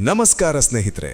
ನಮಸ್ಕಾರ ಸ್ನೇಹಿತರೆ.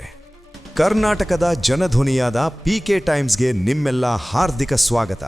ಕರ್ನಾಟಕದ ಜನಧ್ವನಿಯಾದ ಪಿ ಕೆ ಟೈಮ್ಸ್ಗೆ ನಿಮ್ಮೆಲ್ಲ ಹಾರ್ದಿಕ ಸ್ವಾಗತ.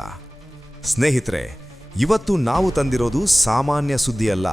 ಸ್ನೇಹಿತರೆ, ಇವತ್ತು ನಾವು ತಂದಿರೋದು ಸಾಮಾನ್ಯ ಸುದ್ದಿಯಲ್ಲ,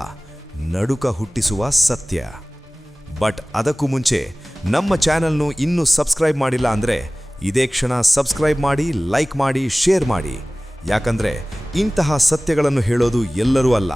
ನಡುಕ ಹುಟ್ಟಿಸುವ ಸತ್ಯ. ಬಟ್ ಅದಕ್ಕೂ ಮುಂಚೆ ನಮ್ಮ ಚಾನಲ್ನು ಇನ್ನೂ ಸಬ್ಸ್ಕ್ರೈಬ್ ಮಾಡಿಲ್ಲ ಅಂದರೆ ಇದೇ ಕ್ಷಣ ಸಬ್ಸ್ಕ್ರೈಬ್ ಮಾಡಿ, ಲೈಕ್ ಮಾಡಿ, ಶೇರ್ ಮಾಡಿ. ಯಾಕಂದರೆ ಇಂತಹ ಸತ್ಯಗಳನ್ನು ಹೇಳೋದು ಎಲ್ಲರೂ ಅಲ್ಲ,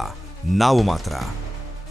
ನಾವು ಮಾತ್ರ.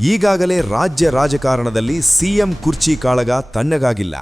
ಈಗಾಗಲೇ ರಾಜ್ಯ ರಾಜಕಾರಣದಲ್ಲಿ ಸಿಎಂ ಕುರ್ಚಿ ಕಾಳಗ ತಣ್ಣಗಾಗಿಲ್ಲ.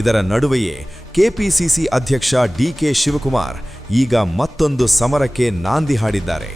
ಇದರ ನಡುವೆಯೇ ಕೆಪಿಸಿಸಿ ಅಧ್ಯಕ್ಷ ಡಿ ಕೆ ಶಿವಕುಮಾರ್ ಈಗ ಮತ್ತೊಂದು ಸಮರಕ್ಕೆ ನಾಂದಿ ಹಾಡಿದ್ದಾರೆ.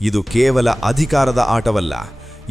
ಇದು ಕೇವಲ ಅಧಿಕಾರದ ಆಟವಲ್ಲ,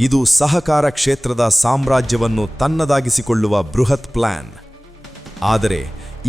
ಇದು ಸಹಕಾರ ಕ್ಷೇತ್ರದ ಸಾಮ್ರಾಜ್ಯವನ್ನು ತನ್ನದಾಗಿಸಿಕೊಳ್ಳುವ ಬೃಹತ್ ಪ್ಲಾನ್. ಆದರೆ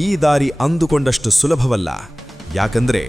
ಈ ದಾರಿ ಅಂದುಕೊಂಡಷ್ಟು ಸುಲಭವಲ್ಲ. ಯಾಕಂದ್ರೆ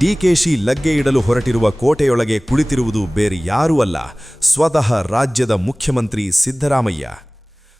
ಡಿಕೆಶಿ ಲಗ್ಗೆ ಇಡಲು ಹೊರಟಿರುವ ಕೋಟೆಯೊಳಗೆ ಕುಳಿತಿರುವುದು ಬೇರೆ ಯಾರೂ ಅಲ್ಲ. ಸ್ವತಃ ರಾಜ್ಯದ ಮುಖ್ಯಮಂತ್ರಿ ಸಿದ್ದರಾಮಯ್ಯ.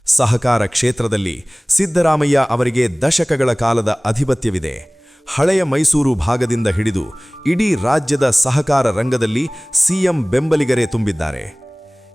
ಸಹಕಾರ ಕ್ಷೇತ್ರದಲ್ಲಿ ಸಿದ್ದರಾಮಯ್ಯ ಅವರಿಗೆ ದಶಕಗಳ ಕಾಲದ ಅಧಿಪತ್ಯವಿದೆ. ಹಳೆಯ ಮೈಸೂರು ಭಾಗದಿಂದ ಹಿಡಿದು ಇಡೀ ರಾಜ್ಯದ ಸಹಕಾರ ರಂಗದಲ್ಲಿ ಸಿಎಂ ಬೆಂಬಲಿಗರೇ ತುಂಬಿದ್ದಾರೆ.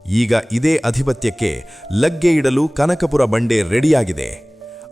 ಈಗ ಇದೇ ಅಧಿಪತ್ಯಕ್ಕೆ ಲಗ್ಗೆ ಇಡಲು ಕನಕಪುರ ಬಂಡೆ ರೆಡಿಯಾಗಿದೆ.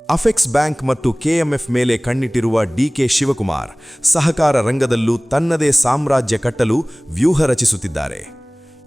ಅಫೆಕ್ಸ್ ಬ್ಯಾಂಕ್ ಮತ್ತು ಕೆಎಂಎಫ್ ಮೇಲೆ ಕಣ್ಣಿಟ್ಟಿರುವ ಡಿಕೆ ಶಿವಕುಮಾರ್ ಸಹಕಾರ ರಂಗದಲ್ಲೂ ತನ್ನದೇ ಸಾಮ್ರಾಜ್ಯ ಕಟ್ಟಲು ವ್ಯೂಹ ರಚಿಸುತ್ತಿದ್ದಾರೆ.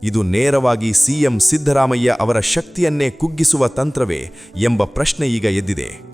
ಇದು ನೇರವಾಗಿ ಸಿಎಂ ಸಿದ್ದರಾಮಯ್ಯ ಅವರ ಶಕ್ತಿಯನ್ನೇ ಕುಗ್ಗಿಸುವ ತಂತ್ರವೇ ಎಂಬ ಪ್ರಶ್ನೆ ಈಗ ಎದ್ದಿದೆ.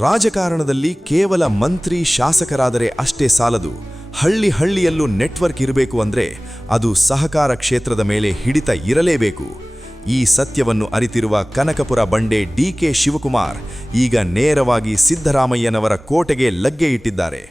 ರಾಜಕಾರಣದಲ್ಲಿ ಕೇವಲ ಮಂತ್ರಿ ಶಾಸಕರಾದರೆ ಅಷ್ಟೇ ಸಾಲದು. ಹಳ್ಳಿ ಹಳ್ಳಿಯಲ್ಲೂ ನೆಟ್ವರ್ಕ್ ಇರಬೇಕು ಅಂದ್ರೆ ಅದು ಸಹಕಾರ ಕ್ಷೇತ್ರದ ಮೇಲೆ ಹಿಡಿತ ಇರಲೇಬೇಕು. ಈ ಸತ್ಯವನ್ನು ಅರಿತಿರುವ ಕನಕಪುರ ಬಂಡೆ ಡಿ ಕೆ ಶಿವಕುಮಾರ್ ಈಗ ನೇರವಾಗಿ ಸಿದ್ದರಾಮಯ್ಯನವರ ಕೋಟೆಗೆ ಲಗ್ಗೆ ಇಟ್ಟಿದ್ದಾರೆ.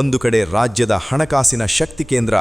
ಒಂದು ಕಡೆ ರಾಜ್ಯದ ಹಣಕಾಸಿನ ಶಕ್ತಿ ಕೇಂದ್ರ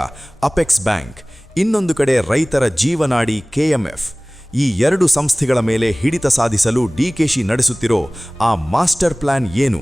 ಅಪೆಕ್ಸ್ ಬ್ಯಾಂಕ್, ಇನ್ನೊಂದು ಕಡೆ ರೈತರ ಜೀವನಾಡಿ ಕೆಎಂಎಫ್ ಈ ಎರಡು ಸಂಸ್ಥೆಗಳ ಮೇಲೆ ಹಿಡಿತ ಸಾಧಿಸಲು ಡಿಕೆಶಿ ನಡೆಸುತ್ತಿರೋ ಆ ಮಾಸ್ಟರ್ ಪ್ಲಾನ್ ಏನು?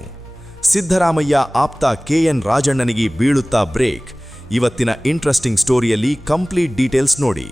ಸಿದ್ದರಾಮಯ್ಯ ಆಪ್ತ ಕೆಎನ್ ರಾಜಣ್ಣನಿಗೆ ಬೀಳುತ್ತಾ ಬ್ರೇಕ್. ಇವತ್ತಿನ ಇಂಟ್ರೆಸ್ಟಿಂಗ್ ಸ್ಟೋರಿಯಲ್ಲಿ ಕಂಪ್ಲೀಟ್ ಡೀಟೇಲ್ಸ್ ನೋಡಿ.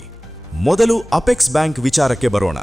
ಮೊದಲು ಅಪೆಕ್ಸ್ ಬ್ಯಾಂಕ್ ವಿಚಾರಕ್ಕೆ ಬರೋಣ.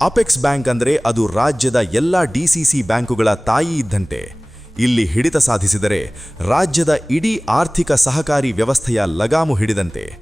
ಅಪೆಕ್ಸ್ ಬ್ಯಾಂಕ್ ಅಂದ್ರೆ ಅದು ರಾಜ್ಯದ ಎಲ್ಲ ಡಿಸಿಸಿ ಬ್ಯಾಂಕುಗಳ ತಾಯಿ ಇದ್ದಂತೆ. ಇಲ್ಲಿ ಹಿಡಿತ ಸಾಧಿಸಿದರೆ ರಾಜ್ಯದ ಇಡೀ ಆರ್ಥಿಕ ಸಹಕಾರಿ ವ್ಯವಸ್ಥೆಯ ಲಗಾಮು ಹಿಡಿದಂತೆ.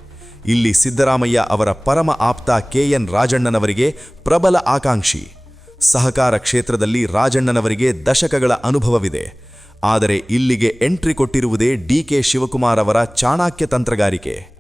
ಇಲ್ಲಿ ಸಿದ್ದರಾಮಯ್ಯ ಅವರ ಪರಮ ಆಪ್ತ ಕೆ ಎನ್ ರಾಜಣ್ಣನವರಿಗೆ ಪ್ರಬಲ ಆಕಾಂಕ್ಷಿ. ಸಹಕಾರ ಕ್ಷೇತ್ರದಲ್ಲಿ ರಾಜಣ್ಣನವರಿಗೆ ದಶಕಗಳ ಅನುಭವವಿದೆ. ಆದರೆ ಇಲ್ಲಿಗೆ ಎಂಟ್ರಿ ಕೊಟ್ಟಿರುವುದೇ ಡಿಕೆ ಶಿವಕುಮಾರ್ ಅವರ ಚಾಣಾಕ್ಯ ತಂತ್ರಗಾರಿಕೆ.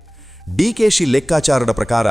ಡಿಕೆಶಿ ಲೆಕ್ಕಾಚಾರದ ಪ್ರಕಾರ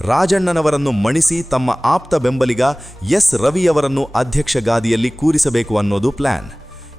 ರಾಜಣ್ಣನವರನ್ನು ಮಣಿಸಿ ತಮ್ಮ ಆಪ್ತ ಬೆಂಬಲಿಗ ಎಸ್ ರವಿಯವರನ್ನು ಅಧ್ಯಕ್ಷ ಗಾದಿಯಲ್ಲಿ ಕೂರಿಸಬೇಕು ಅನ್ನೋದು ಪ್ಲಾನ್.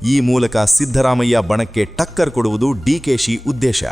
ಈ ಮೂಲಕ ಸಿದ್ದರಾಮಯ್ಯ ಬಣಕ್ಕೆ ಟಕ್ಕರ್ ಕೊಡುವುದು ಡಿಕೆಶಿ ಉದ್ದೇಶ.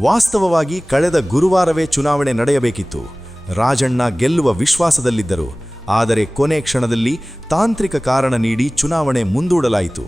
ವಾಸ್ತವವಾಗಿ ಕಳೆದ ಗುರುವಾರವೇ ಚುನಾವಣೆ ನಡೆಯಬೇಕಿತ್ತು. ರಾಜಣ್ಣ ಗೆಲ್ಲುವ ವಿಶ್ವಾಸದಲ್ಲಿದ್ದರು. ಆದರೆ ಕೊನೆ ಕ್ಷಣದಲ್ಲಿ ತಾಂತ್ರಿಕ ಕಾರಣ ನೀಡಿ ಚುನಾವಣೆ ಮುಂದೂಡಲಾಯಿತು.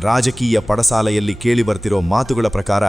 ರಾಜಕೀಯ ಪಡಸಾಲೆಯಲ್ಲಿ ಕೇಳಿಬರ್ತಿರೋ ಮಾತುಗಳ ಪ್ರಕಾರ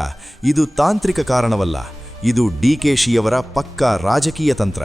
ಇದು ತಾಂತ್ರಿಕ ಕಾರಣವಲ್ಲ. ಇದು ಡಿಕೆಶಿಯವರ ಪಕ್ಕಾ ರಾಜಕೀಯ ತಂತ್ರ.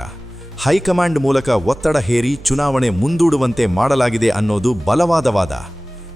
ಹೈಕಮಾಂಡ್ ಮೂಲಕ ಒತ್ತಡ ಹೇರಿ ಚುನಾವಣೆ ಮುಂದೂಡುವಂತೆ ಮಾಡಲಾಗಿದೆ ಅನ್ನೋದು ಬಲವಾದ ವಾದ.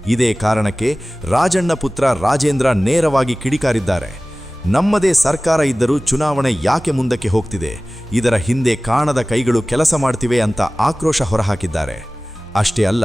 ಇದೇ ಕಾರಣಕ್ಕೆ ರಾಜಣ್ಣ ಪುತ್ರ ರಾಜೇಂದ್ರ ನೇರವಾಗಿ ಕಿಡಿಕಾರಿದ್ದಾರೆ. ನಮ್ಮದೇ ಸರ್ಕಾರ ಇದ್ದರೂ ಚುನಾವಣೆ ಯಾಕೆ ಮುಂದಕ್ಕೆ ಹೋಗ್ತಿದೆ? ಇದರ ಹಿಂದೆ ಕಾಣದ ಕೈಗಳು ಕೆಲಸ ಮಾಡ್ತಿವೆ ಅಂತ ಆಕ್ರೋಶ ಹೊರಹಾಕಿದ್ದಾರೆ. ಅಷ್ಟೇ ಅಲ್ಲ,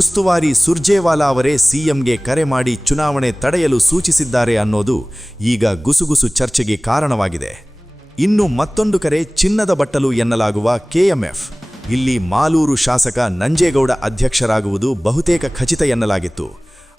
ಉಸ್ತುವಾರಿ ಸುರ್ಜೇವಾಲಾ ಅವರೇ ಸಿಎಂಗೆ ಕರೆ ಮಾಡಿ ಚುನಾವಣೆ ತಡೆಯಲು ಸೂಚಿಸಿದ್ದಾರೆ ಅನ್ನೋದು ಈಗ ಗುಸುಗುಸು ಚರ್ಚೆಗೆ ಕಾರಣವಾಗಿದೆ. ಇನ್ನು ಮತ್ತೊಂದು ಕರೆ ಚಿನ್ನದ ಬಟ್ಟಲು ಎನ್ನಲಾಗುವ ಕೆಎಂಎಫ್ ಇಲ್ಲಿ ಮಾಲೂರು ಶಾಸಕ ನಂಜೇಗೌಡ ಅಧ್ಯಕ್ಷರಾಗುವುದು ಬಹುತೇಕ ಖಚಿತ ಎನ್ನಲಾಗಿತ್ತು.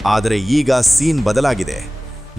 ಆದರೆ ಈಗ ಸೀನ್ ಬದಲಾಗಿದೆ.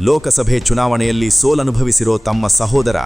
ಲೋಕಸಭೆ ಚುನಾವಣೆಯಲ್ಲಿ ಸೋಲನುಭವಿಸಿರೋ ತಮ್ಮ ಸಹೋದರ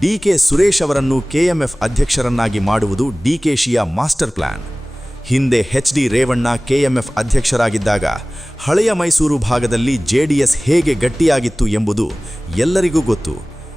ಡಿಕೆ ಸುರೇಶ್ ಅವರನ್ನು ಕೆಎಂಎಫ್ ಅಧ್ಯಕ್ಷರನ್ನಾಗಿ ಮಾಡುವುದು ಡಿಕೆಶಿಯ ಮಾಸ್ಟರ್ ಪ್ಲಾನ್. ಹಿಂದೆ ಎಚ್ ಡಿ ರೇವಣ್ಣ ಕೆಎಂಎಫ್ ಅಧ್ಯಕ್ಷರಾಗಿದ್ದಾಗ ಹಳೆಯ ಮೈಸೂರು ಭಾಗದಲ್ಲಿ ಜೆಡಿಎಸ್ ಹೇಗೆ ಗಟ್ಟಿಯಾಗಿತ್ತು ಎಂಬುದು ಎಲ್ಲರಿಗೂ ಗೊತ್ತು.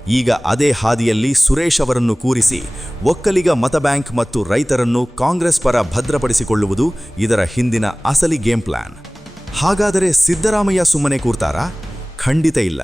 ಈಗ ಅದೇ ಹಾದಿಯಲ್ಲಿ ಸುರೇಶ್ ಅವರನ್ನು ಕೂರಿಸಿ ಒಕ್ಕಲಿಗ ಮತಬ್ಯಾಂಕ್ ಮತ್ತು ರೈತರನ್ನು ಕಾಂಗ್ರೆಸ್ ಪರ ಭದ್ರಪಡಿಸಿಕೊಳ್ಳುವುದು ಇದರ ಹಿಂದಿನ ಅಸಲಿ ಗೇಮ್ ಪ್ಲಾನ್. ಹಾಗಾದರೆ ಸಿದ್ದರಾಮಯ್ಯ ಸುಮ್ಮನೆ ಕೂರ್ತಾರಾ? ಖಂಡಿತ ಇಲ್ಲ.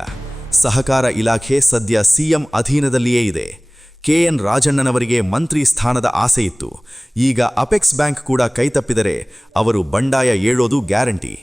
ಸಹಕಾರ ಇಲಾಖೆ ಸದ್ಯ ಸಿಎಂ ಅಧೀನದಲ್ಲಿಯೇ ಇದೆ. ಕೆಎನ್ ರಾಜಣ್ಣನವರಿಗೆ ಮಂತ್ರಿ ಸ್ಥಾನದ ಆಸೆ ಇತ್ತು. ಈಗ ಅಪೆಕ್ಸ್ ಬ್ಯಾಂಕ್ ಕೂಡ ಕೈತಪ್ಪಿದರೆ ಅವರು ಬಂಡಾಯ ಏಳೋದು ಗ್ಯಾರಂಟಿ.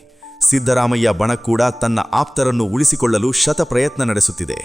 ಸಿದ್ದರಾಮಯ್ಯ ಬಣ ಕೂಡ ತನ್ನ ಆಪ್ತರನ್ನು ಉಳಿಸಿಕೊಳ್ಳಲು ಶತ ಪ್ರಯತ್ನ ನಡೆಸುತ್ತಿದೆ.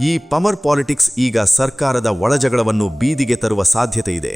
ಈ ಪವರ್ ಪಾಲಿಟಿಕ್ಸ್ ಈಗ ಸರ್ಕಾರದ ಒಳಜಗಳವನ್ನು ಬೀದಿಗೆ ತರುವ ಸಾಧ್ಯತೆ ಇದೆ.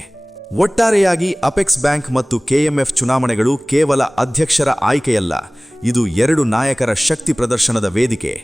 ಒಟ್ಟಾರೆಯಾಗಿ ಅಪೆಕ್ಸ್ ಬ್ಯಾಂಕ್ ಮತ್ತು ಕೆಎಂಎಫ್ ಚುನಾವಣೆಗಳು ಕೇವಲ ಅಧ್ಯಕ್ಷರ ಆಯ್ಕೆಯಲ್ಲ, ಇದು ಎರಡು ನಾಯಕರ ಶಕ್ತಿ ಪ್ರದರ್ಶನದ ವೇದಿಕೆ.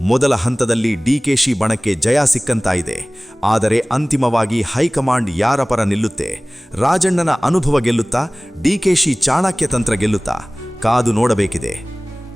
ಮೊದಲ ಹಂತದಲ್ಲಿ ಡಿಕೆಶಿ ಬಣಕ್ಕೆ ಜಯ ಸಿಕ್ಕಂತಾಯಿದೆ ಆದರೆ ಅಂತಿಮವಾಗಿ ಹೈಕಮಾಂಡ್ ಯಾರ ಪರ ನಿಲ್ಲುತ್ತೆ? ರಾಜಣ್ಣನ ಅನುಭವ ಗೆಲ್ಲುತ್ತಾ? ಡಿಕೆಶಿ ಚಾಣಕ್ಯ ತಂತ್ರ ಗೆಲ್ಲುತ್ತಾ? ಕಾದು ನೋಡಬೇಕಿದೆ.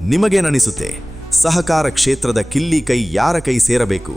ನಿಮಗೇನನಿಸುತ್ತೆ? ಸಹಕಾರ ಕ್ಷೇತ್ರದ ಕಿಲ್ಲಿ ಕೈ ಯಾರ ಕೈ ಸೇರಬೇಕು?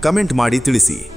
ಕಮೆಂಟ್ ಮಾಡಿ ತಿಳಿಸಿ.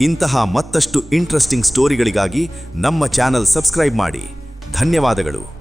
ಇಂತಹ ಮತ್ತಷ್ಟು ಇಂಟ್ರೆಸ್ಟಿಂಗ್ ಸ್ಟೋರಿಗಳಿಗಾಗಿ ನಮ್ಮ ಚಾನಲ್ ಸಬ್ಸ್ಕ್ರೈಬ್ ಮಾಡಿ. ಧನ್ಯವಾದಗಳು.